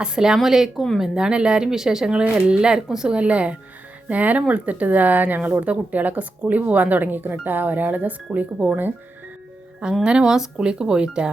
അസ്സലാമലൈക്കും. എന്താണ് എല്ലാവരും വിശേഷങ്ങൾ എല്ലാവർക്കും സുഖമല്ലേ നേരം വെളുത്തിട്ടതാ. ഞങ്ങളിവിടുത്തെ കുട്ടികളൊക്കെ സ്കൂളിൽ പോകാൻ തുടങ്ങിയിരിക്കുന്നു കേട്ടാ ഒരാളിതാ സ്കൂളിലേക്ക് പോണ്. അങ്ങനെ പോകാൻ സ്കൂളിലേക്ക് പോയിട്ടാ.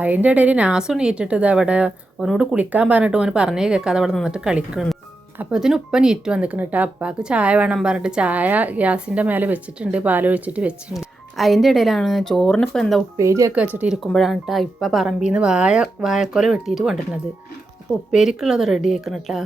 അതിന്റെ ഇടയിൽ നാസു നീറ്റിട്ട് ഇത് അവിടെ. ഓനോട് കുളിക്കാൻ പറഞ്ഞിട്ട് ഓന് പറഞ്ഞേ കേൾക്കാതെ അവിടെ നിന്നിട്ട് കളിക്കുന്നു അപ്പോൾ ഇതിന് ഉപ്പ നീറ്റ് വന്നിരിക്കുന്നു കേട്ടോ അപ്പാക്ക് ചായ വേണം പറഞ്ഞിട്ട് ചായ ഗ്യാസിന്റെ മേലെ വെച്ചിട്ടുണ്ട്. പാൽ ഒഴിച്ചിട്ട് വെച്ചിട്ടുണ്ട്. അതിന്റെ ഇടയിലാണ് ചോറിനിപ്പോൾ എന്താ ഉപ്പേരിയൊക്കെ വെച്ചിട്ട് ഇരിക്കുമ്പോഴാണ് കേട്ടോ ഇപ്പം പറമ്പിൽ നിന്ന് വായ വായക്കൊല വെട്ടിയിട്ട് കൊണ്ടിരുന്നത് അപ്പോൾ ഉപ്പേരിക്കുള്ളത് റെഡി ആക്കണം കേട്ടോ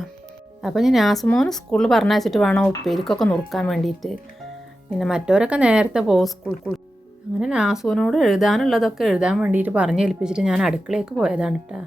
അപ്പോൾ ഞാൻ നാസുമോന് സ്കൂളിൽ പറഞ്ഞയച്ചിട്ട് വേണം ഉപ്പേരിക്കൊക്കെ നുറുക്കാൻ വേണ്ടിയിട്ട്. പിന്നെ മറ്റവരൊക്കെ നേരത്തെ പോകും സ്കൂൾ അങ്ങനെ നാസുവിനോട് എഴുതാനുള്ളതൊക്കെ എഴുതാൻ വേണ്ടിയിട്ട് പറഞ്ഞ് ഏൽപ്പിച്ചിട്ട് ഞാൻ അടുക്കളയ്ക്ക് പോയതാണ് കേട്ടോ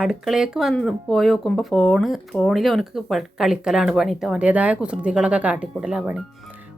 അടുക്കളയ്ക്ക് വന്ന് പോയി നോക്കുമ്പോൾ ഫോണ് ഫോണിൽ അവനക്ക് കളിക്കലാണ് പണി കേട്ടോ അവന്റേതായ കുസൃതികളൊക്കെ കാട്ടിക്കൂടലാണ് പണി.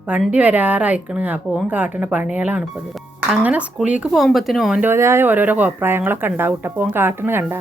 വണ്ടി വരാറായിക്കണ്. അപ്പോൾ ഓൻ കാട്ടുന്ന പണികളാണ് ഇപ്പോൾ അങ്ങനെ സ്കൂളിലേക്ക് പോകുമ്പോഴത്തേനും ഓന്റെതായ ഓരോരോ കോപ്രായങ്ങളൊക്കെ ഉണ്ടാവും. അപ്പോൾ ഓൻ കാട്ടുന്ന കണ്ട.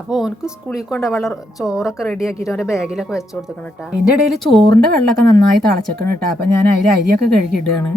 അപ്പോൾ ഓനക്ക് സ്കൂളിൽ കൊണ്ട് അവളെ ചോറൊക്കെ റെഡിയാക്കിയിട്ട് അവന്റെ ബാഗിലൊക്കെ വെച്ച് കൊടുത്തേക്കണം കേട്ടോ എന്റെ ഇടയിൽ ചോറിന്റെ വെള്ളമൊക്കെ നന്നായി തിളച്ചേക്കണം കേട്ടോ അപ്പം ഞാൻ അതിൽ അരിയൊക്കെ കഴുകിയിടുകയാണ്.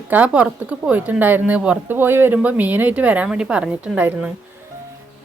ഇക്കാ പുറത്തേക്ക് പോയിട്ടുണ്ടായിരുന്നു. പുറത്ത് പോയി വരുമ്പോൾ മീനായിട്ട് വരാൻ വേണ്ടി പറഞ്ഞിട്ടുണ്ടായിരുന്നു.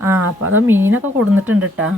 ആ അപ്പോൾ അത് മീനൊക്കെ കൊടുന്നിട്ടുണ്ട് കേട്ടാ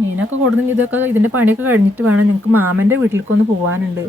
മീനൊക്കെ കൊടുന്ന് ഇതൊക്കെ ഇതിന്റെ പണിയൊക്കെ കഴിഞ്ഞിട്ട് വേണം ഞങ്ങൾക്ക് മാമന്റെ വീട്ടിലേക്ക് ഒന്ന് പോകാനുണ്ട്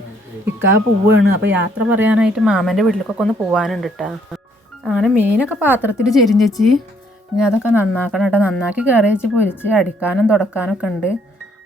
ഇക്കാ പോവുകയാണ് അപ്പോൾ യാത്ര പറയാനായിട്ട് മാമന്റെ വീട്ടിലേക്കൊക്കെ ഒന്ന് പോകാനുണ്ട് കേട്ടാ അങ്ങനെ മീനൊക്കെ പാത്രത്തിൽ ചെരിഞ്ഞേച്ച് ഇനി അതൊക്കെ നന്നാക്കണം കേട്ടോ നന്നാക്കി കറി വെച്ച് പൊരിച്ച് അടിക്കാനും തുടക്കാനൊക്കെ ഉണ്ട്.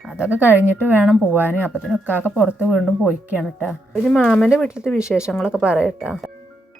അതൊക്കെ കഴിഞ്ഞിട്ട് വേണം പോകാൻ അപ്പത്തിനൊക്കെ പുറത്ത് വീണ്ടും പോയിക്കാണ് കേട്ടോ ഇനി മാമന്റെ വീട്ടിലത്തെ വിശേഷങ്ങളൊക്കെ പറയട്ടാ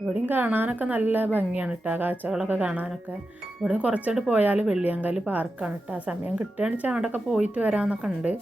ഇവിടെയും കാണാനൊക്കെ നല്ല ഭംഗിയാണ് കേട്ടോ കാഴ്ചകളൊക്കെ കാണാനൊക്കെ. ഇവിടെ കുറച്ചോട്ട് പോയാൽ വെള്ളിയങ്കൽ പാർക്കാണ് കേട്ടോ സമയം കിട്ടുകയാണെന്ന് വെച്ചാൽ അവിടെയൊക്കെ പോയിട്ട് വരാമെന്നൊക്കെ ഉണ്ട്.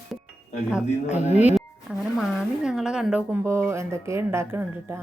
അങ്ങനെ മാമി ഞങ്ങളെ കണ്ടു നോക്കുമ്പോൾ എന്തൊക്കെയോ ഉണ്ടാക്കുന്നുണ്ട് കേട്ടാ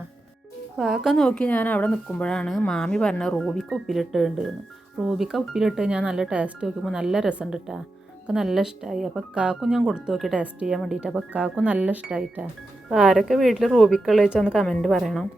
അതൊക്കെ നോക്കി ഞാൻ അവിടെ നിൽക്കുമ്പോഴാണ് മാമി പറഞ്ഞ റൂബിക്ക ഉപ്പിലിട്ടുണ്ട് എന്ന് റൂബിക്ക ഉപ്പിലിട്ട് ഞാൻ നല്ല ടേസ്റ്റ് നോക്കുമ്പോൾ നല്ല രസമുണ്ട് കേട്ടാ ഒക്കെ നല്ല ഇഷ്ടമായി അപ്പോൾ കാക്കും ഞാൻ കൊടുത്തു നോക്കി ടേസ്റ്റ് ചെയ്യാൻ വേണ്ടിയിട്ട് അപ്പോൾ കാക്കും നല്ല ഇഷ്ടമായിട്ടാ അപ്പോൾ ആരൊക്കെ വീട്ടിൽ റൂബിക്ക ഉള്ളതെന്ന് കമന്റ് പറയണം.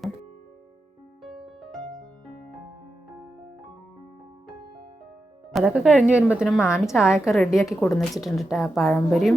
അതൊക്കെ കഴിഞ്ഞ് വരുമ്പോഴത്തേനും മാമി ചായയൊക്കെ റെഡിയാക്കി കൊടുന്ന് വെച്ചിട്ടുണ്ട് കേട്ടോ പഴംപൊരിയും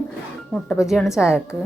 മുട്ടബജിയാണ് ചായക്ക്.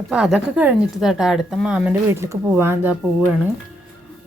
അപ്പോൾ അതൊക്കെ കഴിഞ്ഞിട്ട് കേട്ടോ അടുത്ത മാമന്റെ വീട്ടിലേക്ക് പോവാൻ എന്താ പോവുകയാണ്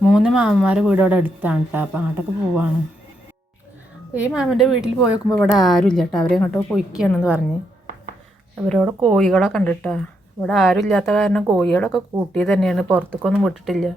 മൂന്ന് മാമന്മാരെ വീട് അവിടെ അടുത്താണ് കേട്ടോ അപ്പോൾ അങ്ങോട്ടൊക്കെ പോവാണ്. ഈ മാമന്റെ വീട്ടിൽ പോയി നോക്കുമ്പോൾ ഇവിടെ ആരുമില്ല കേട്ടോ അവരെ അങ്ങോട്ടോ പൊയ്ക്കുകയാണെന്ന് പറഞ്ഞ്. അവരോട് കോഴികളെ കണ്ടിട്ടാ. ഇവിടെ ആരും ഇല്ലാത്ത കാരണം കോഴികളൊക്കെ കൂട്ടി തന്നെയാണ്. പുറത്തേക്കൊന്നും വിട്ടിട്ടില്ല.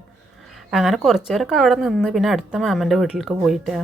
അങ്ങനെ കുറച്ച് നേരമൊക്കെ അവിടെ നിന്ന് പിന്നെ അടുത്ത മാമന്റെ വീട്ടിലേക്ക് പോയിട്ടാ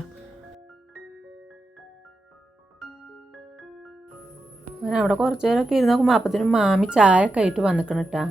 അങ്ങനെ അവിടെ കുറച്ച് നേരമൊക്കെ ഇരുന്ന് നോക്കുമ്പോൾ അപ്പത്തിനും മാമി ചായ ഒക്കെ ആയിട്ട് വന്നിക്കണം കേട്ടാ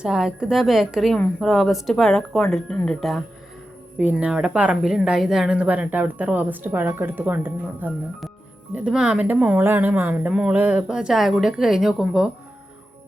ചായക്ക് ഇതാ ബേക്കറിയും റോബസ്റ്റ് പഴമൊക്കെ കൊണ്ടിട്ടുണ്ട് കേട്ടാ പിന്നെ അവിടെ പറമ്പിൽ ഉണ്ടായതാണെന്ന് പറഞ്ഞിട്ട് അവിടുത്തെ റോബസ്റ്റ് പഴമൊക്കെ എടുത്ത് കൊണ്ടുവന്നു തന്നു. പിന്നെ ഇത് മാമന്റെ മോളാണ്. മാമന്റെ മോൾ ഇപ്പോൾ ചായ കൂടിയൊക്കെ കഴിഞ്ഞ് നോക്കുമ്പോൾ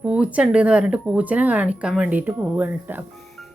പൂച്ച ഉണ്ട് എന്ന് പറഞ്ഞിട്ട് പൂച്ചനെ കാണിക്കാൻ വേണ്ടിയിട്ട് പോവുകയാണ് കേട്ടാ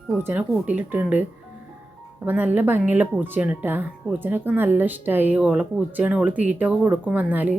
പൂച്ചനെ കൂട്ടിയിലിട്ടുണ്ട് അപ്പോൾ നല്ല ഭംഗിയുള്ള പൂച്ചയാണ് കേട്ടാ പൂച്ചനൊക്കെ നല്ല ഇഷ്ടമായി ഓളെ പൂച്ചയാണ്. ഓൾ തീറ്റൊക്കെ കൊടുക്കും വന്നാൽ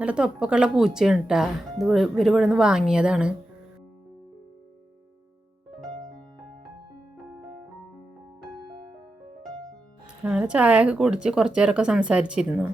നല്ല തൊപ്പൊക്കെയുള്ള പൂച്ചയാണ് കേട്ടാ ഇത് ഇവർ ഇവിടെ നിന്ന് വാങ്ങിയതാണ്. അങ്ങനെ ചായ ഒക്കെ കുടിച്ച് കുറച്ചു നേരമൊക്കെ സംസാരിച്ചിരുന്നു.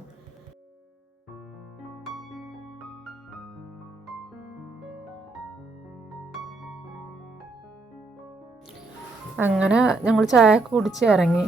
അങ്ങനെ ഞങ്ങൾ ചായ കുടിച്ച് ഇറങ്ങി.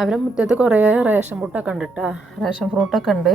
അവരെ മുറ്റത്ത് കുറേ റേഷൻ ഫ്രൂട്ടൊക്കെ ഉണ്ട് കേട്ടോ റേഷൻ ഫ്രൂട്ടൊക്കെ ഉണ്ട്.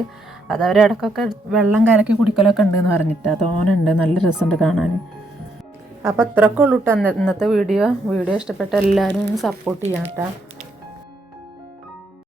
അത് അവരിടക്കൊക്കെ വെള്ളം കലക്കി കുടിക്കലൊക്കെ ഉണ്ട് എന്ന് പറഞ്ഞിട്ടാ തോനുണ്ട് നല്ല രസമുണ്ട് കാണാൻ. അപ്പോൾ അത്രയൊക്കെ ഉള്ളൂ കേട്ടോ ഇന്നത്തെ വീഡിയോ. വീഡിയോ ഇഷ്ടപ്പെട്ട എല്ലാവരും സപ്പോർട്ട് ചെയ്യാം കേട്ടോ